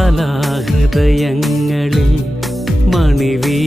കലാഹൃദയങ്ങളിൽ മണിവീണമീട്ടുകയായി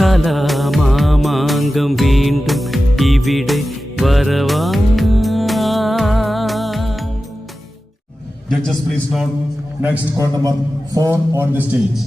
കലാമാമാങ്കം വീണ്ടും ഇവിടെ വരവാ Judges, please note next court number four on the stage.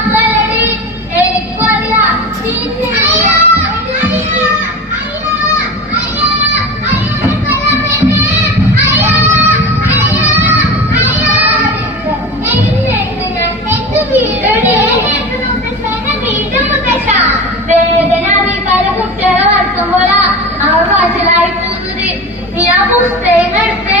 കുട്ടികളെ വളർത്തുമ്പോഴാ അവൾ മനസ്സിലായി പോകുന്നത് നീ ആ പുസ്തകം എടുത്ത്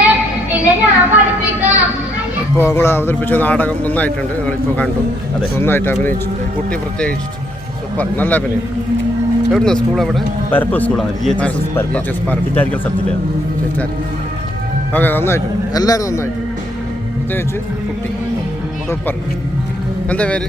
നിന്നെ ഞാൻ പഠിപ്പിക്കാം. ഇപ്പോൾ നമ്മൾ അവതരിപ്പിച്ച നാടകം നന്നായിട്ടുണ്ട്. ഞങ്ങളിപ്പോൾ കണ്ടു. നന്നായിട്ട് അഭിനയിച്ചിട്ടുണ്ട് കുട്ടി പ്രത്യേകിച്ചിട്ട്. സൂപ്പർ. നല്ല അഭിനയം. എവിടുന്ന? സ്കൂൾ അവിടെ പരപ്പ് സ്കൂളാണ്. ഓക്കെ നന്നായിട്ടുണ്ട്. എല്ലാവരും നന്നായിട്ടുണ്ട്. പ്രത്യേകിച്ച് കുട്ടി. സൂപ്പർ. എന്താ പേര്?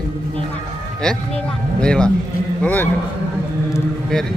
ഏ? നീള നന്നായിട്ടുണ്ട്. പേര്?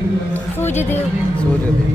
സൂര്യദേവ് സൂര്യദേവി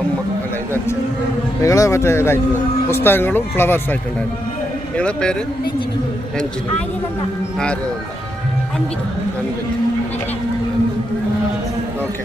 അമ്മ. അല്ല ഇത് അച്ഛൻ. നിങ്ങൾ മറ്റേ ഇതായിട്ടുണ്ട് പുസ്തകങ്ങളും ഫ്ലവേഴ്സ് ആയിട്ടുണ്ടായിരുന്നു. നിങ്ങളുടെ പേര്? രഞ്ജിനി. ആര്യനന്ദ. ഓക്കെ.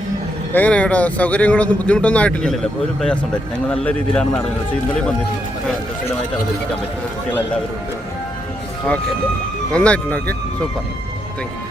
എങ്ങനെ ഇവിടെ സൗകര്യങ്ങളൊന്നും ബുദ്ധിമുട്ടൊന്നും ആയിട്ടില്ലല്ലോ? ഒരു പ്രയാസം ഉണ്ടായിരുന്നു ഞങ്ങൾ നല്ല രീതിയിലാണ് നടന്നത്. പക്ഷേ ഇന്നലെ വന്നിട്ടുണ്ട് മറ്റേ രസകരമായിട്ട് അവതരിപ്പിക്കാൻ പറ്റും കുട്ടികളെല്ലാവരും ഉണ്ട്. ഓക്കെ. നന്നായിട്ടുണ്ട്. ഓക്കെ. സൂപ്പർ. താങ്ക് യു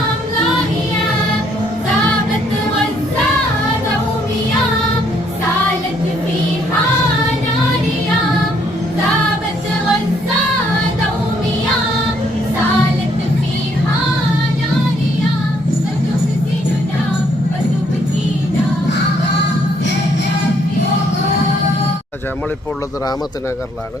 ഉള്ളത് രാമത്ത് നഗറിലാണ്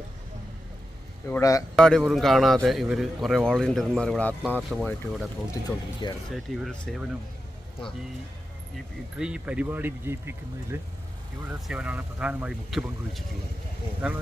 ഇവിടെ പോലും കാണാതെ ഇവർ കുറേ വോളണ്ടിയർമാർ ഇവിടെ ആത്മാർത്ഥമായിട്ട് ഇവിടെ പ്രവർത്തിച്ചുകൊണ്ടിരിക്കുകയാണ്. ഇവരുടെ സേവനം. ഈ ഇത്രയും പരിപാടി വിജയിപ്പിക്കുന്നതിൽ ഇവരുടെ സേവനമാണ് പ്രധാനമായി മുഖ്യ പങ്ക് വഹിച്ചിട്ടുള്ളത്. കാരണം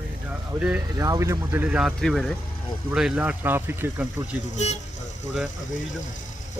അവർ രാവിലെ മുതൽ രാത്രി വരെ ഇവിടെ എല്ലാ ട്രാഫിക് കൺട്രോൾ ചെയ്തുകൊണ്ട് ഇവിടെ വെയിലും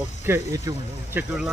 ഒക്കെ ഏറ്റുകൊണ്ട് ഉച്ചയ്ക്കുള്ള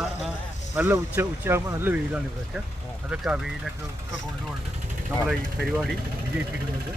നല്ല ഉച്ച ഉച്ചയാകുമ്പോൾ നല്ല വെയിലാണ് ഇവിടെയൊക്കെ. അതൊക്കെ ആ വെയിലൊക്കെ ഒക്കെ കൊണ്ടുകൊണ്ട് നമ്മളെ ഈ പരിപാടി വിജയിപ്പിക്കുന്നത്.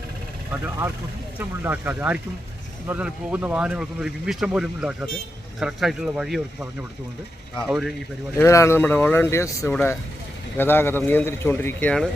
അത് ആർക്കും ഇഷ്ടമുണ്ടാക്കാതെ ആർക്കും എന്ന് പറഞ്ഞാൽ പോകുന്ന വാഹനങ്ങൾക്കും ഒരു വിമിഷ്ടം പോലും ഉണ്ടാക്കാതെ കറക്റ്റായിട്ടുള്ള വഴി അവർക്ക് പറഞ്ഞു കൊടുത്തുകൊണ്ട് അവർ ഈ പരിപാടി ഇവരാണ് നമ്മുടെ വോളണ്ടിയേഴ്സ്. ഇവിടെ ഗതാഗതം നിയന്ത്രിച്ചുകൊണ്ടിരിക്കുകയാണ്.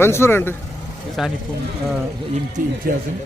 മൻസൂറുണ്ട്. മൻസൂർ ഉണ്ട് സാനിപ്പും ഇംതിയാസും.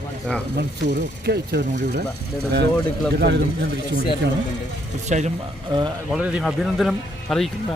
മൻസൂറും ഒക്കെ ചേർന്നുകൊണ്ട് ഇവിടെ ഗതാഗതം നിയന്ത്രിച്ചുകൊണ്ടിരിക്കുകയാണ്. തീർച്ചയായും വളരെയധികം അഭിനന്ദനം അറിയിക്കുന്ന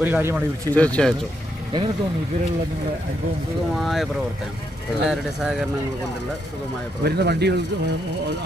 ഒരു കാര്യമാണ് ഇവർ ചെയ്തത് തീർച്ചയായിട്ടും. എങ്ങനെ തോന്നുന്നു ഇവരുള്ള നിങ്ങളുടെ അനുഭവം? സുഖമായ പ്രവർത്തനം. എല്ലാവരുടെ സഹകരണങ്ങൾ കൊണ്ടുള്ള സുഖമായ പ്രവർത്തനം. വരുന്ന വണ്ടികൾ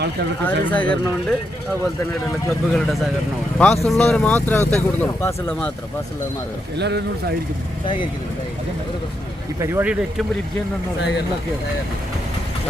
ആൾക്കാരുടെ സഹകരണമുണ്ട്. അതുപോലെ തന്നെ ഇവിടെയുള്ള ക്ലബ്ബുകളുടെ സഹകരണമുണ്ട്. പാസ് ഉള്ളവർ മാത്രം അകത്തേക്ക് പാസ് പാസ്സുള്ളത് മാത്രം പാസ്സുള്ളത് മാത്രം. എല്ലാവരും സഹകരിക്കുന്നു സഹകരിക്കുന്നു സഹകരിക്കുന്നു. ഒരു പ്രശ്നവും ഈ പരിപാടിയുടെ ഏറ്റവും വലിയ വിജയം എന്ന് പറഞ്ഞാൽ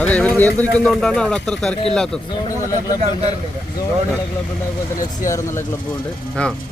അതെ ഇവർ നിയന്ത്രിക്കുന്നതുകൊണ്ടാണ് അവിടെ അത്ര തിരക്കില്ലാത്തത്. സോൺ എന്നുള്ള ക്ലബ്ബുണ്ട് സോൺ എന്നുള്ള ക്ലബ്ബുണ്ട് അതുപോലെ തന്നെ എഫ് സി ആർ എന്നുള്ള ക്ലബ്ബുണ്ട്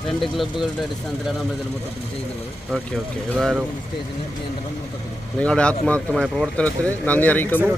രണ്ട് ക്ലബ്ബുകളുടെ അടിസ്ഥാനത്തിലാണ് നമ്മൾ ഇതിൽ മൊത്തത്തിൽ ചെയ്യുന്നത്. Okay okay. ഏതായാലും സ്റ്റേജിന് നിയന്ത്രണം മൊത്തത്തിൽ. നിങ്ങളുടെ ആത്മാർത്ഥമായ പ്രവർത്തനത്തിന് നന്ദി അറിയിക്കുന്നു.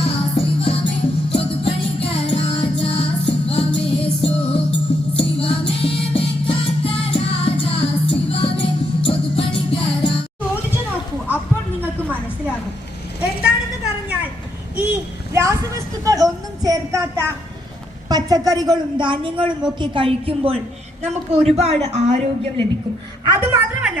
പച്ചക്കറികളും ധാന്യങ്ങളും ഒക്കെ കഴിക്കുമ്പോൾ നമുക്ക് ഒരുപാട് ആരോഗ്യം ലഭിക്കും. അതുമാത്രമല്ല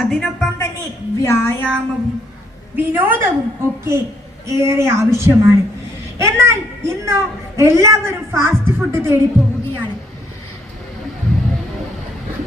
അതിനൊപ്പം തന്നെ വ്യായാമവും വിനോദവും ഒക്കെ ഏറെ ആവശ്യമാണ്. എന്നാൽ ഇന്ന് എല്ലാവരും ഫാസ്റ്റ് ഫുഡ് തേടി പോവുകയാണ്.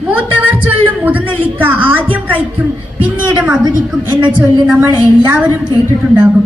മൂത്തവർ ചൊല്ലും മുതനെല്ലിക്ക ആദ്യം കഴിക്കും പിന്നീട് മധുരിക്കും എന്ന ചൊല്ല് നമ്മൾ എല്ലാവരും കേട്ടിട്ടുണ്ടാകും.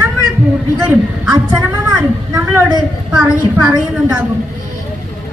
നമ്മുടെ പൂർവികരും അച്ഛനമ്മമാരും നമ്മളോട് പറയ പറയുന്നുണ്ടാകും.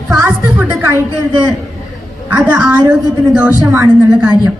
ഫാസ്റ്റ് ഫുഡ് കഴിക്കരുത്. അത് ആരോഗ്യത്തിന് ദോഷമാണെന്നുള്ള കാര്യം.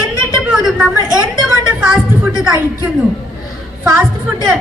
എന്നിട്ട് പോലും നമ്മൾ എന്തുകൊണ്ട് ഫാസ്റ്റ് ഫുഡ് കഴിക്കുന്നു? ഫാസ്റ്റ് ഫുഡ്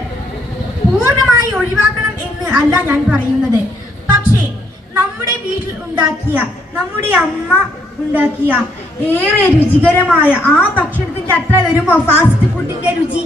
പൂർണമായി ഒഴിവാക്കണം എന്ന് അല്ല ഞാൻ പറയുന്നത്. പക്ഷേ നമ്മുടെ വീട്ടിൽ ഉണ്ടാക്കിയ നമ്മുടെ അമ്മ ഉണ്ടാക്കിയ ഏറെ രുചികരമായ ആ ഭക്ഷണത്തിന്റെ അത്ര വരുമോ ഫാസ്റ്റ് ഫുഡിന്റെ രുചി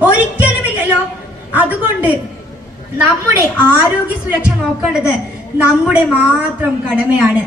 ഒരിക്കലുമില്ലല്ലോ. അതുകൊണ്ട് നമ്മുടെ ആരോഗ്യ സുരക്ഷ നോക്കേണ്ടത് നമ്മുടെ മാത്രം കടമയാണ്.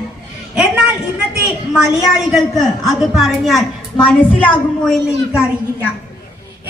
എന്നാൽ ഇന്നത്തെ മലയാളികൾക്ക് അത് പറഞ്ഞാൽ മനസ്സിലാകുമോ എന്ന് എനിക്കറിയില്ല.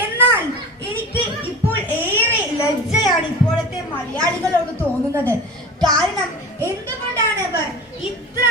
എന്നാൽ എനിക്ക് ഇപ്പോൾ ഏറെ ലജ്ജയാണ് ഇപ്പോഴത്തെ മലയാളികളോട് തോന്നുന്നത്. കാരണം എന്തുകൊണ്ടാണ് അവർ ഇത്ര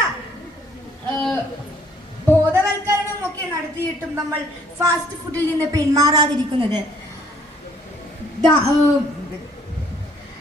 ബോധവൽക്കരണം ഒക്കെ നടത്തിയിട്ടും നമ്മൾ ഫാസ്റ്റ് ഫുഡിൽ നിന്ന് പിന്മാറാതിരിക്കുന്നത്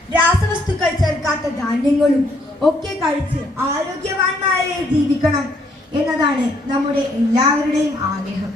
രാസവസ്തുക്കൾ ചേർക്കാത്ത ധാന്യങ്ങളും ഒക്കെ കഴിച്ച് ആരോഗ്യവാന്മാരെ ജീവിക്കണം എന്നതാണ് നമ്മുടെ എല്ലാവരുടെയും ആഗ്രഹം.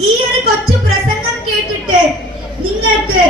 ഈ ഒരു കൊച്ചു പ്രസംഗം കേട്ടിട്ട് നിങ്ങൾക്ക്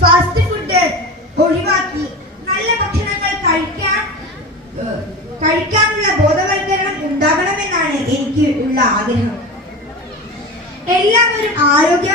ഫാസ്റ്റ് ഫുഡ് ഒഴിവാക്കി നല്ല ഭക്ഷണങ്ങൾ കഴിക്കാൻ കഴിക്കാനുള്ള ബോധവൽക്കരണം ഉണ്ടാകണമെന്നാണ് എനിക്ക് ഉള്ള ആഗ്രഹം. എല്ലാവരും ആരോഗ്യ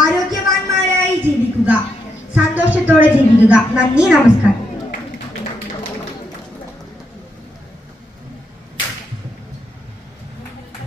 ആരോഗ്യവാന്മാരായി ജീവിക്കുക. സന്തോഷത്തോടെ ജീവിക്കുക. നന്ദി നമസ്കാരം.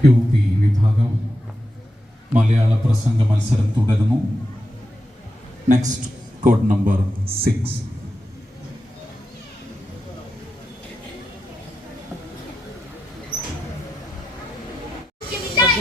യു പി വിഭാഗം മലയാള പ്രസംഗ മത്സരം തുടരുന്നു. Next code number six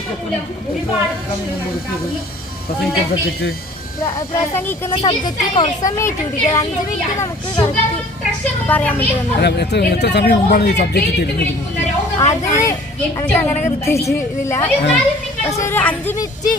subject പ്രസംഗിക്കുന്ന സബ്ജക്റ്റ് കുറച്ച് സമയം അഞ്ച് മിനിറ്റ് നമുക്ക് പറയാൻ പറ്റുന്നു അല്ല എത്ര എത്ര സമയം മുമ്പാണ് ഈ സബ്ജക്റ്റ് തിരഞ്ഞെടുക്കുന്നത് അത് എനിക്ക് അങ്ങനെ പ്രത്യേകിച്ച് ഇതില്ല. പക്ഷെ ഒരു അഞ്ച് മിനിറ്റ്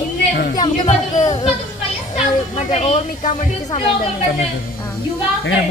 നമുക്ക് നമുക്ക് മറ്റേ ഓർമ്മിക്കാൻ വേണ്ടിയിട്ട് സമയം തന്നു എങ്ങനെ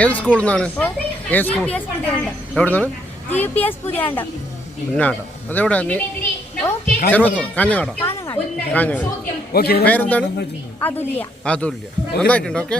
ഏത് സ്കൂളിൽ നിന്നാണ്? ഏത് സ്കൂൾ എവിടെ നിന്നാണ് ജി പി എസ് പുതിയണ്ട മുന്നാട്ടം അതെവിടെ? ചെറുപ്പത്തോ കാഞ്ഞങ്ങാടോ? കാഞ്ഞങ്ങാട്. ഓക്കെ പേരെന്താണ്? അതുല്യ. അതുല്യ. നന്നായിട്ടുണ്ട് ഓക്കെ?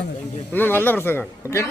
നല്ല പ്രസംഗമാണ് ഓക്കെ?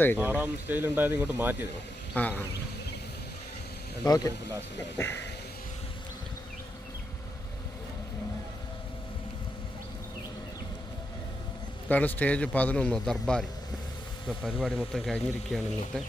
കഴിഞ്ഞു ആറാം സ്റ്റേജിലുണ്ടായത് ഇങ്ങോട്ട് മാറ്റിയത്. ആ ഓക്കെ. ഇതാണ് സ്റ്റേജ് പതിനൊന്ന് ദർബാരി. ഇപ്പൊ പരിപാടി മൊത്തം കഴിഞ്ഞിരിക്കുകയാണ് ഇന്നത്തെ.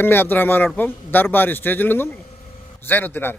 എം എ അബ്ദുറഹ്മാനോടൊപ്പം ദർബാരി സ്റ്റേജിൽ നിന്നും സൈനുദ്ദീനാർ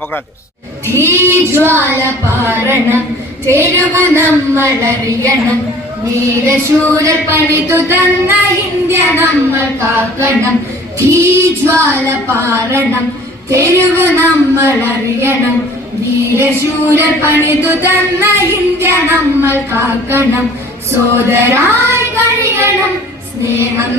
മൊഗ്രാറ്റീസ് തീജ്വാല പാരണം. തെരുവ് നമ്മളറിയണം വീരശൂരർ പണിതു തന്ന ഇന്ത്യ നമ്മൾ കാക്കണം. തീജ്വാല പാരണം. തെരുവ് നമ്മളറിയണം. വീരശൂരർ പണിതു തന്ന ഇന്ത്യ നമ്മൾ കാക്കണം. സോദരായി കഴിയണം. സ്നേഹം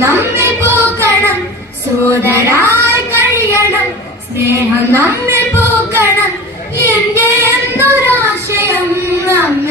നമ്മിൽ പൂക്കണം. സോദരായി കഴിയണം. സ്നേഹം നമ്മിൽ പൂക്കണം. എന്റെ എന്നൊരാശയം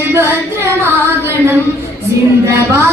നമ്മിൽ ഭദ്രമാകണം ജിന്ദബാദ്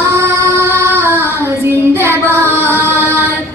ജിന്ദബാദ്.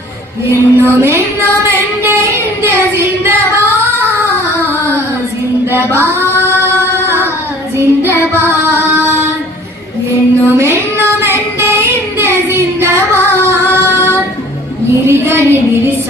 എന്നും എന്നും എന്റെ ഇന്ത്യ ജിന്ദബാദ് ജിന്ദബാദ് ജിന്ദബാദ്. എന്നും എന്നും എന്റെ ഇന്ത്യ ജിന്ദബാദ്. നിരികരി നിരിസ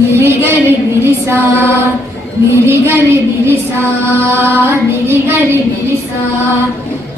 നിരികരി നിരിസ നിരികരി നിരിസ നിരികരി നിരിസ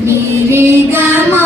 നിരിഗമാ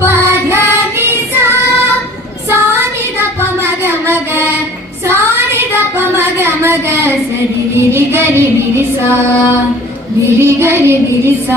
പദനിസ സാനിദ പമഗ മഗ സാനിദ പമഗ മഗ സരി നിരികരി നിരിസ നിരികരി നിരിസ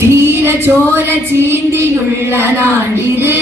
ധീര ചോര ചീന്തിയുള്ള നാടിത്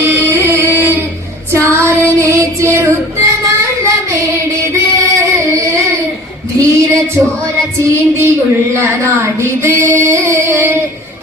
ചോര ചീന്തിയുള്ള നാടിത്.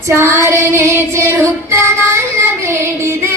ചാരനെ ചെറുത്ത നല്ല വേടിത്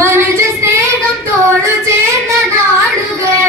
മനുജ സ്നേഹം തോളു ചേർന്ന നാടുകൾ.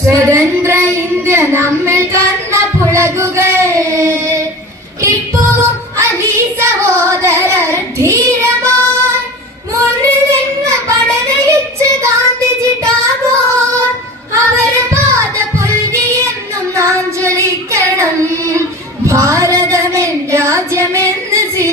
സ്വതന്ത്ര ഇന്ത്യ നമ്മിൽ തന്ന പുളകുകൾ.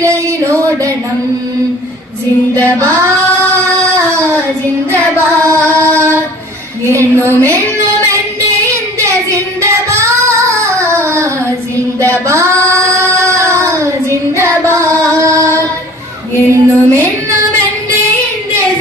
സിരയിലോടണം ജിന്ദബാദ് ജിന്ദബാദ് എന്നും എന്നും എന്റെ ജിന്ദബാദ് ജിന്ദബാദ് ജിന്ദബാദ് എന്നും എന്റെ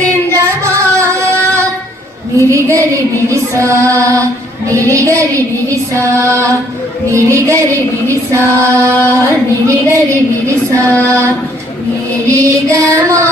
ജിന്ദബാദ് നിരികരി നിരിസ നിരികരി നിരിസ നിരികരി നിരിസ നിരികരി നിരിസ നിരിഗമാ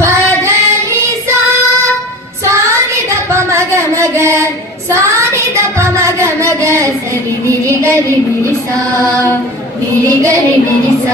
പദനിസ. സാനിദ പമഗ മഗ സാനിദ പമഗ മഗ സരി നിരികരി നിരിസ നിരികരി നിരിസ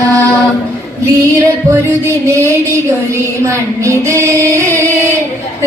വീര പൊരുതി നേടിയൊരി മണ്ണിത്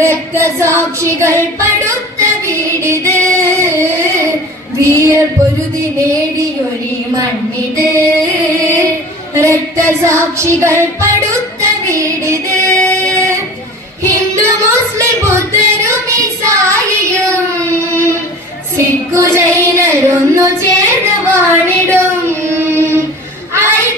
രക്തസാക്ഷികൾ പടുത്ത വീടിത്. നേടിയൊരി മണ്ണിത് രക്തസാക്ഷികൾ പടുത്ത വീടിത്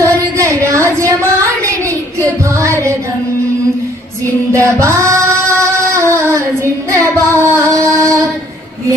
എന്റെ സ്വർഗരാജ്യമാണ് എനിക്ക് ഭാരതം.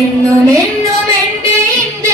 എന്നും എന്റെ ഇന്ത്യ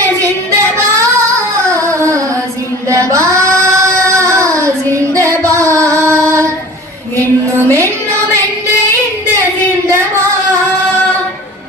എന്നും എന്റെ ഇന്ത്യ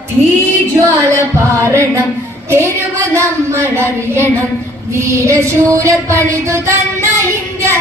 തീജ്വാല പാരണം തെരുവ് നമ്മളറിയണം. വീരശൂര പണിതു തന്ന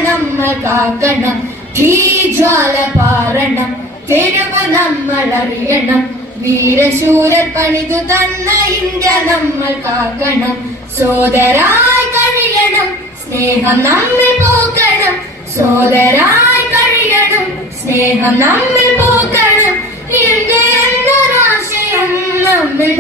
നമ്മൾ കാക്കണം തീജ്വാല പാരണം തെരുവ് നമ്മൾ അറിയണം വീരശൂര പണിതു തന്ന ഇന്ത്യ നമ്മൾ കാക്കണം. സോദരായി കഴിയണം സ്നേഹം നമ്മിൽ പൂക്കണം. സോദരായി കഴിയണം സ്നേഹം നമ്മിൽ പൂക്കണം. ഇന്ത്യ എന്നൊരാശയം നമ്മിൽ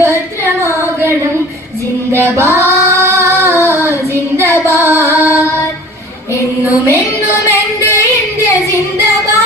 ഭദ്രമാകണം. ജിന്ദബാ ജിന്ദബാദ് എന്നും എന്നും എന്റെ ഇന്ത്യ ജിന്ദബാദ്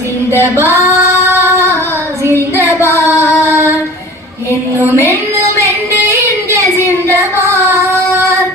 ജിന്ദബാദ് ജിന്ദബാദ് എന്നും എന്നും എന്റെ ഇന്ത്യ ജിന്ദബാദ്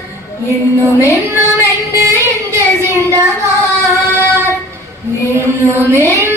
എന്നും എന്നും എന്റെ എന്നും എന്നും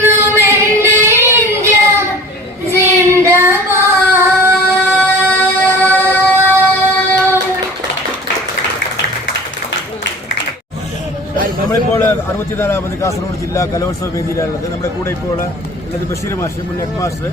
അറുപത്തിനാലാമത് കാസർഗോഡ് ജില്ലാ കലോത്സവ വേദിയിലാണുള്ളത്. നമ്മുടെ കൂടെ ഇപ്പോൾ ഉള്ളത് ബഷീർ മാഷ് മുൻ ഹെഡ് മാസ്റ്റർ.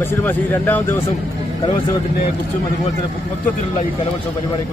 ബഷീർ മാഷ് ഈ രണ്ടാം ദിവസം കലോത്സവത്തിനെ കുറിച്ചും അതുപോലെ തന്നെ മൊത്തത്തിലുള്ള ഈ കലോത്സവ പരിപാടിയെ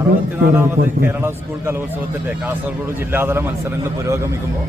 അറുപത്തിനാലാമത് കേരള സ്കൂൾ കലോത്സവത്തിന്റെ കാസർഗോഡ് ജില്ലാതല മത്സരങ്ങൾ പുരോഗമിക്കുമ്പോൾ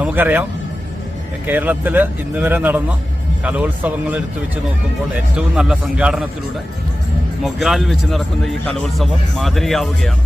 നമുക്കറിയാം കേരളത്തിൽ ഇന്ന് വരെ നടന്ന കലോത്സവങ്ങൾ എടുത്തു വെച്ച് നോക്കുമ്പോൾ ഏറ്റവും നല്ല സംഘാടനത്തിലൂടെ മൊഗ്രാലിൽ വെച്ച് നടക്കുന്ന ഈ കലോത്സവം മാതൃകയാവുകയാണ്.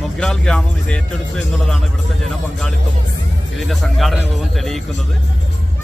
മൊഗ്രാൽ ഗ്രാമം ഇത് ഏറ്റെടുത്തു എന്നുള്ളതാണ് ഇവിടുത്തെ ജനപങ്കാളിത്തവും ഇതിന്റെ സംഘാടനവും തെളിയിക്കുന്നത്.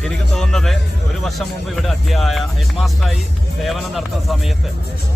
എനിക്ക് തോന്നുന്നത് ഒരു വർഷം മുമ്പ് ഇവിടെ അധ്യായ ഹെഡ് മാസ്റ്ററായി സേവനം നടത്തുന്ന സമയത്ത്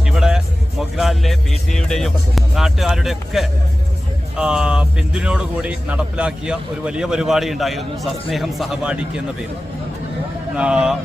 ഇവിടെ മൊഗ്രാലിലെ പി ടി എയുടെയും നാട്ടുകാരുടെയൊക്കെ പിന്തുണയോടുകൂടി നടപ്പിലാക്കിയ ഒരു വലിയ പരിപാടി ഉണ്ടായിരുന്നു സസ്നേഹം സഹപാഠിക്ക് എന്ന പേര്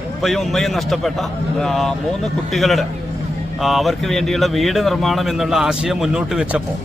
ഉപ്പയും ഉമ്മയും നഷ്ടപ്പെട്ട മൂന്ന് കുട്ടികളുടെ അവർക്ക് വേണ്ടിയുള്ള വീട് നിർമ്മാണം എന്നുള്ള ആശയം മുന്നോട്ട് വെച്ചപ്പോൾ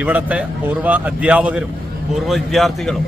ഇവിടുത്തെ പൂർവ അധ്യാപകരും പൂർവ വിദ്യാർത്ഥികളും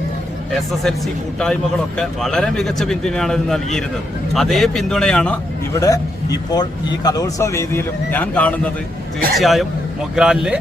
എസ് എസ് എൽ സി കൂട്ടായ്മകളൊക്കെ വളരെ മികച്ച പിന്തുണയാണ് ഇത് നൽകിയിരുന്നത്. അതേ പിന്തുണയാണ് ഇവിടെ ഇപ്പോൾ ഈ കലോത്സവ വേദിയിലും ഞാൻ കാണുന്നത്. തീർച്ചയായും മൊഗ്രാലിലെ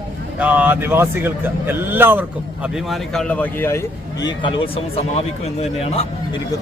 നിവാസികൾക്ക് എല്ലാവർക്കും അഭിമാനിക്കാനുള്ള വകയായി ഈ കലോത്സവം സമാപിക്കുമെന്ന് തന്നെയാണ് എനിക്ക്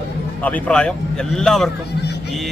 അഭിപ്രായം. എല്ലാവർക്കും ഈ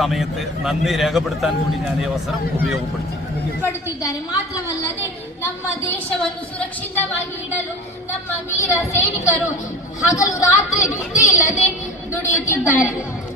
സമയത്ത് നന്ദി രേഖപ്പെടുത്താൻ കൂടി ഞാൻ ഈ അവസരം ഉപയോഗപ്പെടുത്തി. ಪಡುತ್ತಿದ್ದಾರೆ ಮಾತ್ರವಲ್ಲದೆ ನಮ್ಮ ದೇಶವನ್ನು ಸುರಕ್ಷಿತವಾಗಿ ಇಡಲು ನಮ್ಮ ವೀರ ಸೈನಿಕರು ಹಗಲು ರಾತ್ರಿ ನಿದ್ದೆ ಇಲ್ಲದೆ ದುಡಿಯುತ್ತಿದ್ದಾರೆ.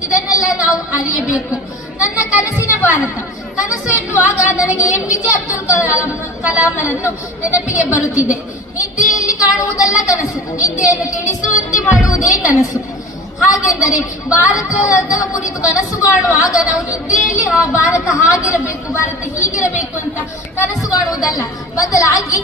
ಇದನ್ನೆಲ್ಲ ನಾವು ಅರಿಯಬೇಕು. ನನ್ನ ಕನಸಿನ ಭಾರತ. ಕನಸು ಎನ್ನುವಾಗ ನನಗೆ ಎಂ. ವಿಜೆ ಅಬ್ದುಲ್ ಕಲಾಂ ಕಲಾಮರನ್ನು ನೆನಪಿಗೆ ಬರುತ್ತಿದೆ. ನಿದ್ದೆಯಲ್ಲಿ ಕಾಣುವುದಲ್ಲ ಕನಸು. ನಿದ್ದೆಯನ್ನು ಕೆಡಿಸುವಂತೆ ಮಾಡುವುದೇ ಕನಸು. ಹಾಗೆಂದರೆ ಭಾರತದ ಕುರಿತು ಕನಸು ಕಾಣುವಾಗ ನಾವು ನಿದ್ದೆಯಲ್ಲಿ ಆ, ಭಾರತ ಹಾಗಿರಬೇಕು, ಭಾರತ ಹೀಗಿರಬೇಕು ಅಂತ ಕನಸು ಕಾಣುವುದಲ್ಲ. ಬದಲಾಗಿ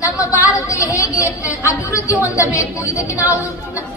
ನಮ್ಮ ಭಾರತ ಹೇಗೆ ಅಭಿವೃದ್ಧಿ ಹೊಂದಬೇಕು, ಇದಕ್ಕೆ ನಾವು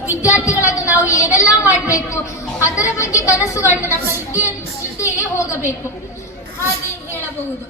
ವಿದ್ಯಾರ್ಥಿಗಳಾದ ನಾವು ಏನೆಲ್ಲ ಮಾಡಬೇಕು, ಅದರ ಬಗ್ಗೆ ಕನಸು ಕಂಡು ನಮ್ಮ ನಿದ್ದೆ ನಿದ್ದೆಗೆ ಹೋಗಬೇಕು. ಹಾಗೆ ಹೇಳಬಹುದು.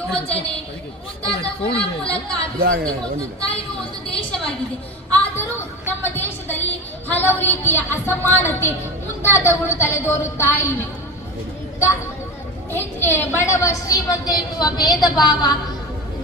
ಯೋಜನೆ ಮುಂತಾದವುಗಳ ಮೂಲಕ ಅಭಿವೃದ್ಧಿ ಹೊಂದುತ್ತಾ ಇರುವ ಒಂದು ದೇಶವಾಗಿದೆ. ಆದರೂ ನಮ್ಮ ದೇಶದಲ್ಲಿ ಹಲವು ರೀತಿಯ ಅಸಮಾನತೆ ಮುಂತಾದವುಗಳು ತಲೆದೋರುತ್ತಾ ಇವೆ. ಬಡವ ಶ್ರೀಮಂತ ಎನ್ನುವ ಭೇದ ಭಾವ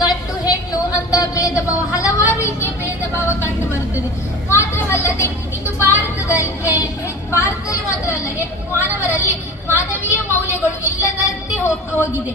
ಗಂಡು ಹೆಣ್ಣು ಅಂತ ಭೇದ ಭಾವ ಹಲವಾರು ರೀತಿಯ ಭೇದ ಭಾವ ಕಂಡು ಬರುತ್ತದೆ. ಮಾತ್ರವಲ್ಲದೆ ಇದು ಭಾರತದಲ್ಲಿ ಭಾರತದಲ್ಲಿ ಮಾತ್ರ ಅಲ್ಲ ಮಾನವರಲ್ಲಿ ಮಾನವೀಯ ಮೌಲ್ಯಗಳು ಇಲ್ಲದಂತೆ ಹೋಗಿದೆ.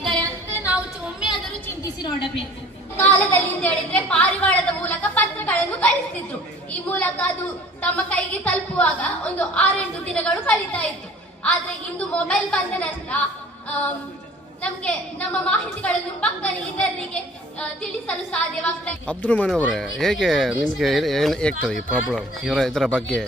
ನಾನಿದ್ದಿರುತ್ತಿದ್ದರೆ ಅಂತ ನಾವು ಒಮ್ಮೆ ಆದರೂ ಚಿಂತಿಸಿ ನೋಡಬೇಕು. ಕಾಲದಲ್ಲಿ ಹೇಳಿದ್ರೆ ಪಾರಿವಾಳದ ಮೂಲಕ ಪತ್ರಗಳನ್ನು ಕಳಿಸ್ತಿದ್ರು. ಈ ಮೂಲಕ ಅದು ತಮ್ಮ ಕೈಗೆ ತಲುಪುವಾಗ ಒಂದು ಆರೆಂಟು ದಿನಗಳು ಕಳೀತಾ ಇತ್ತು. ಆದ್ರೆ ಇಂದು ಮೊಬೈಲ್ ಬಂದ ನಂತರ ನಮ್ಗೆ ನಮ್ಮ ಮಾಹಿತಿಗಳನ್ನು ಪಕ್ಕನೆ ಇತರರಿಗೆ ತಿಳಿಸಲು ಸಾಧ್ಯವಾಗ್ತದೆ ಅಬ್ದುಲ್ ಅವರೇ, ಹೇಗೆ ನಿಮಗೆ ಏನು ಆಗ್ತದೆ ಈ ಪ್ರಾಬ್ಲಮ್ ಇವರ ಇದರ ಬಗ್ಗೆ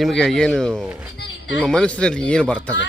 ನಿಮಗೆ ಏನು ನಿಮ್ಮ ಮನಸ್ಸಿನಲ್ಲಿ ಏನು ಬರ್ತದೆ?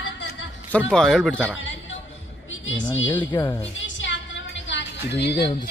ಸ್ವಲ್ಪ ಹೇಳ್ಬಿಡ್ತಾರಾ? ನಾನು ಹೇಳಲಿಕ್ಕೆ ಇದು ಈಗ ಒಂದು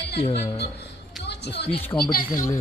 ಸ್ಪೀಚ್ ಕಾಂಪಿಟೇಷನಲ್ಲಿ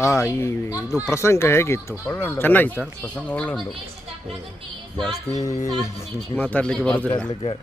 ಆ ಈ ಇದು ಪ್ರಸಂಗ ಹೇಗಿತ್ತು ಚೆನ್ನಾಗಿತ್ತಾ ಪ್ರಸಂಗ ಒಳ್ಳೆ ಉಂಟು ಜಾಸ್ತಿ ಮಾತಾಡ್ಲಿಕ್ಕೆ ಬರುದಿಲ್ಲ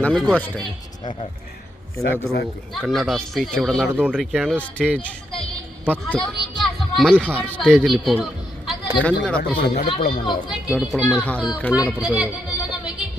ನಮಗೂ ಅಷ್ಟೇ ಏನಾದರೂ ಕನ್ನಡ ಸ್ಪೀಚ್ ഇവിടെ നടന്നുകൊണ്ടിരിക്കുകയാണ് സ്റ്റേജ് പത്ത് മൽഹാർ സ്റ്റേജിൽ ഇപ്പോൾ കന്നഡ പ്രസംഗം നടുപ്പുളം മൽഹാറിൽ കന്നഡ പ്രസംഗം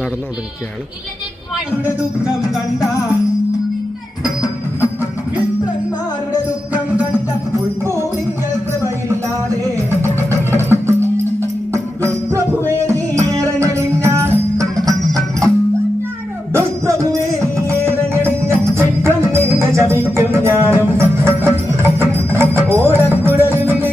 നടന്നുകൊണ്ടിരിക്കുകയാണ് விட துக்கம் கண்டான்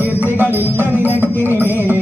കീർത്തികളില്ല നിനക്കിനി മേലെ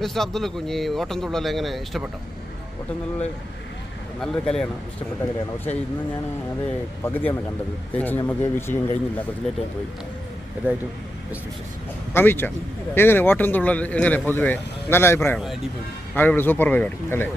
മിസ്റ്റർ അബ്ദുൽ കുഞ്ഞി ഓട്ടം തുള്ളൽ എങ്ങനെ ഇഷ്ടപ്പെട്ടോ? തുള്ളൽ നല്ലൊരു കലയാണ് ഇഷ്ടപ്പെട്ട കലയാണ്. പക്ഷേ ഇന്ന് ഞാൻ അത് പകുതിയാണ് കണ്ടത്. പ്രത്യേകിച്ച് നമുക്ക് വീക്ഷിക്കാൻ കഴിഞ്ഞില്ല കുറച്ച് ലേറ്റായി പോയി. ഏതായിട്ടും അമിച്ച എങ്ങനെ ഓട്ടം തുള്ളൽ എങ്ങനെ പൊതുവേ? നല്ല അഭിപ്രായമാണ്? അടിപൊളി സൂപ്പർ പരിപാടി അല്ലേ?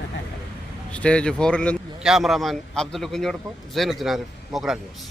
സ്റ്റേജ് ഫോറിൽ നിന്ന് ക്യാമറാമാൻ അബ്ദുൽ കുഞ്ഞോടൊപ്പം സൈനുദ്ദീൻ ആരിഫ് മൊഗ്രാൽ ന്യൂസ്.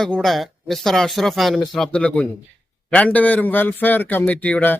ഞങ്ങളുടെ കൂടെ mister Ashraf and mister Abdulla Kunju. രണ്ടുപേരും വെൽഫെയർ കമ്മിറ്റിയുടെ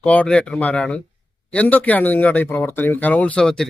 കോർഡിനേറ്റർമാരാണ് എന്തൊക്കെയാണ് നിങ്ങളുടെ ഈ പ്രവർത്തനം? കലോത്സവത്തിൽ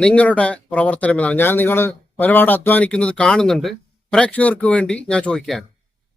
നിങ്ങളുടെ പ്രവർത്തനം എന്നാണ് ഞാൻ നിങ്ങൾ ഒരുപാട് അധ്വാനിക്കുന്നത് കാണുന്നുണ്ട്. പ്രേക്ഷകർക്ക് വേണ്ടി ഞാൻ ചോദിക്കുകയാണ്.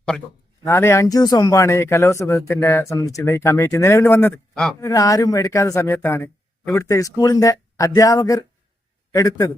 പറഞ്ഞു. നാളെ അഞ്ചു ദിവസം മുമ്പാണ് ഈ കലോത്സവത്തിന്റെ സംബന്ധിച്ചുള്ള ഈ കമ്മിറ്റി നിലവിൽ വന്നത്. ആരും എടുക്കാത്ത സമയത്താണ് ഇവിടുത്തെ സ്കൂളിന്റെ അധ്യാപകർ എടുത്തത്.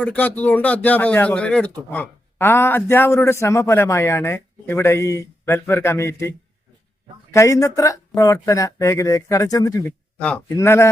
എടുക്കാത്തത് കൊണ്ട് അധ്യാപകർ. എടുത്തു. ആ അധ്യാപകരുടെ ശ്രമഫലമായാണ് ഇവിടെ ഈ വെൽഫെയർ കമ്മിറ്റി കഴിയുന്നത്ര പ്രവർത്തന മേഖലയിലേക്ക് കടച്ചെന്നിട്ടുണ്ട് ഇന്നലെ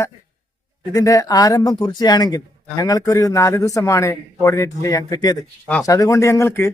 ഇതിന്റെ ആരംഭം കുറിച്ചാണെങ്കിൽ ഞങ്ങൾക്കൊരു നാല് ദിവസമാണ് കോർഡിനേറ്റ് ചെയ്യാൻ കിട്ടിയത്. പക്ഷെ അതുകൊണ്ട് ഞങ്ങൾക്ക്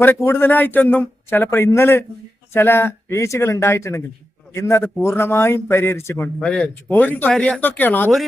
കുറെ കൂടുതലായിട്ടൊന്നും ചിലപ്പോൾ ഇന്നലെ ചില വീഴ്ചകൾ ഉണ്ടായിട്ടുണ്ടെങ്കിൽ ഇന്ന് ഇന്നത് പൂർണമായും പരിഹരിച്ചുകൊണ്ട് പരിഹരിച്ചു. ഒരു ഒരു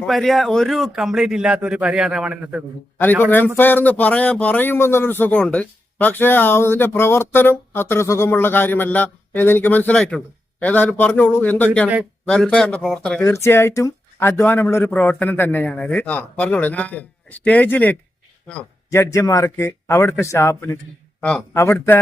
ഒരു കംപ്ലൈന്റ് ഇല്ലാത്ത ഒരു പരിഹാരമാണ് ഇന്നത്തെ പറയാൻ പറയുമ്പോൾ നല്ലൊരു സുഖമുണ്ട്. പക്ഷേ അതിന്റെ പ്രവർത്തനം അത്ര സുഖമുള്ള കാര്യമല്ല എന്ന് എനിക്ക് മനസ്സിലായിട്ടുണ്ട്. ഏതായാലും പറഞ്ഞോളൂ എന്തൊക്കെയാണ് വെൽഫെയറിന്റെ പ്രവർത്തനം? തീർച്ചയായിട്ടും അധ്വാനമുള്ള ഒരു പ്രവർത്തനം തന്നെയാണ് അത് പറഞ്ഞോളൂ സ്റ്റേജിലേക്ക് ജഡ്ജിമാർക്ക് അവിടുത്തെ സ്റ്റാഫിന് അവിടുത്തെ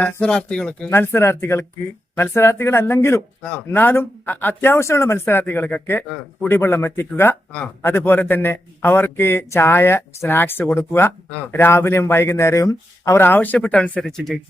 മത്സരാർത്ഥികൾക്ക്. മത്സരാർത്ഥികൾക്ക് മത്സരാർത്ഥികൾ അല്ലെങ്കിലും. എന്നാലും അത്യാവശ്യമുള്ള മത്സരാർത്ഥികൾക്കൊക്കെ. കുടിവെള്ളം എത്തിക്കുക. അതുപോലെ തന്നെ അവർക്ക് ചായ സ്നാക്സ് കൊടുക്കുക. രാവിലെയും വൈകുന്നേരവും അവർ ആവശ്യപ്പെട്ട അനുസരിച്ചിട്ട്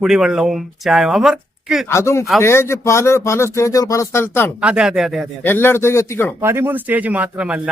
കുടിവെള്ളവും ചായയും. അവർക്ക് അതും സ്റ്റേജ് പല പല സ്റ്റേജുകൾ പല സ്ഥലത്താണ്. അതെ അതെ അതെ അതെ എല്ലായിടത്തേക്കും എത്തിക്കണം. പതിമൂന്ന് സ്റ്റേജ് മാത്രമല്ല.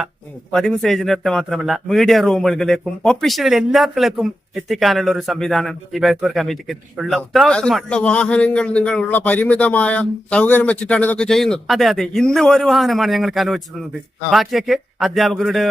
പതിമൂന്ന് സ്റ്റേജിനടുത്ത് മാത്രമല്ല മീഡിയ റൂമുകളിലേക്കും ഒഫീഷ്യൽ എല്ലാത്തിലേക്കും എത്തിക്കാനുള്ള ഒരു സംവിധാനം ഈ വെൽഫെയർ കമ്മിറ്റിക്ക് ഉള്ള ഉത്തരവാദിത്തമാണ്. വാഹനങ്ങൾ നിങ്ങളുള്ള പരിമിതമായ സൗകര്യം വെച്ചിട്ടാണ് ഇതൊക്കെ ചെയ്യുന്നത്. അതെ അതെ. ഇന്ന് ഒരു വാഹനമാണ് ഞങ്ങൾക്ക് അനുവദിച്ചിരുന്നത് ബാക്കിയൊക്കെ അധ്യാപകരുടെ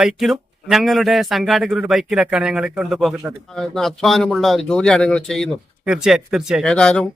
ബൈക്കിലും ഞങ്ങളുടെ സംഘാടകരുടെ ബൈക്കിലൊക്കെയാണ് ഞങ്ങൾ കൊണ്ടുപോകുന്നത്. അധ്വാനമുള്ള ഒരു ജോലിയാണ് ഞങ്ങൾ ചെയ്യുന്നത്. തീർച്ചയായും തീർച്ചയായും. ഏതായാലും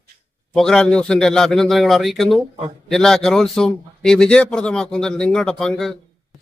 പൊഗ്രാൻ ന്യൂസിന്റെ എല്ലാ അഭിനന്ദനങ്ങളും അറിയിക്കുന്നു. എല്ലാ കലോത്സവം ഈ വിജയപ്രദമാക്കുന്നതിൽ നിങ്ങളുടെ പങ്ക്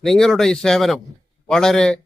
നിങ്ങളുടെ ഈ സേവനം വളരെ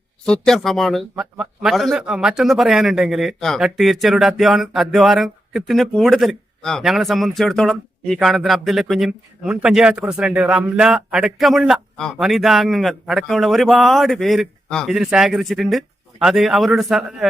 മ- മറ്റൊന്ന് മറ്റൊന്ന് പറയാനുണ്ടെങ്കിൽ ടീച്ചറുടെ അധ്വാന അധ്വാനത്തിന് കൂടുതൽ ഞങ്ങളെ സംബന്ധിച്ചിടത്തോളം ഈ കാണുന്ന അബ്ദുല്ല കുഞ്ഞും മുൻ പഞ്ചായത്ത് പ്രസിഡന്റ് റംല അടക്കമുള്ള. വനിതാംഗങ്ങൾ അടക്കമുള്ള ഒരുപാട് പേര്. ഇതിന് സഹകരിച്ചിട്ടുണ്ട് അത് അവരുടെ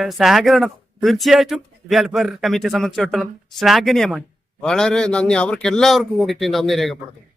സഹകരണം തീർച്ചയായിട്ടും വെൽഫെയർ കമ്മിറ്റിയെ സംബന്ധിച്ചിടത്തോളം ശ്ലാഘനീയമാണ്. വളരെ നന്ദി. അവർക്ക് എല്ലാവർക്കും കൂടിയിട്ട് നന്ദി രേഖപ്പെടുത്തുന്നു.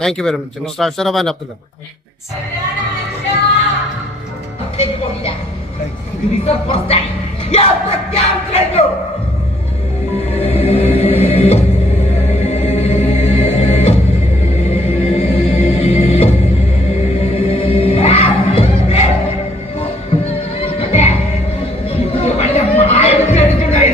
Thank you very much mister